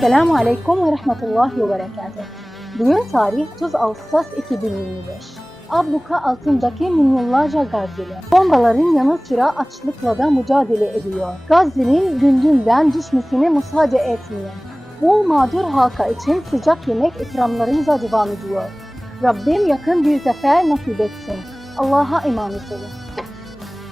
Selamun Aleyküm ve Rahmetullahi ve Berekatuhu. Bugün tarih 30 Ağustos 2025. Abluka altındaki milyonlarca Gazze'li bombaların yanı sıra açlıkla da mücadele ediyor. Gazze'nin gündünden düşmesine müsaade etmiyor. Bu mağdur halka için sıcak yemek ikramlarımıza devam ediyor. Rabbim yakın bir zafer nasip etsin. Allah'a emanet olun.